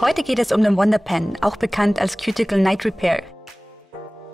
Heute geht es um den Wonder Pen, auch bekannt als Cuticle Night Repair.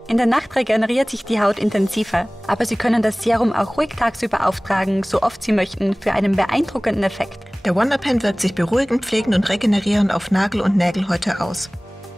In der Nacht regeneriert sich die Haut intensiver, aber Sie können das Serum auch ruhig tagsüber auftragen, so oft Sie möchten, für einen beeindruckenden Effekt. Der Wonder Pen wirkt sich beruhigend, pflegend und regenerierend auf Nagel- und Nägelhäute aus.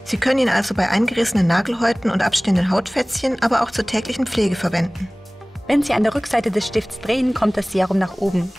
Sie können ihn also bei eingerissenen Nagelhäuten und abstehenden Hautfätzchen, aber auch zur täglichen Pflege verwenden. Wenn Sie an der Rückseite des Stifts drehen, kommt das Serum nach oben.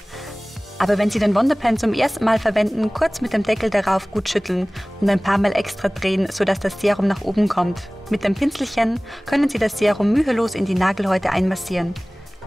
Aber wenn Sie den Wonderpen zum ersten Mal verwenden, kurz mit dem Deckel darauf gut schütteln und ein paar Mal extra drehen, sodass das Serum nach oben kommt. Mit dem Pinselchen können Sie das Serum mühelos in die Nagelhäute einmassieren.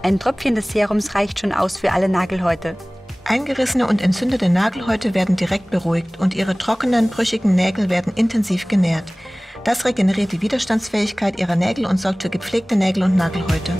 Ein Tröpfchen des Serums reicht schon aus für alle Nagelhäute. Eingerissene und entzündete Nagelhäute werden direkt beruhigt und ihre trockenen, brüchigen Nägel werden intensiv genährt. Das regeneriert die Widerstandsfähigkeit ihrer Nägel und sorgt für gepflegte Nägel und Nagelhäute.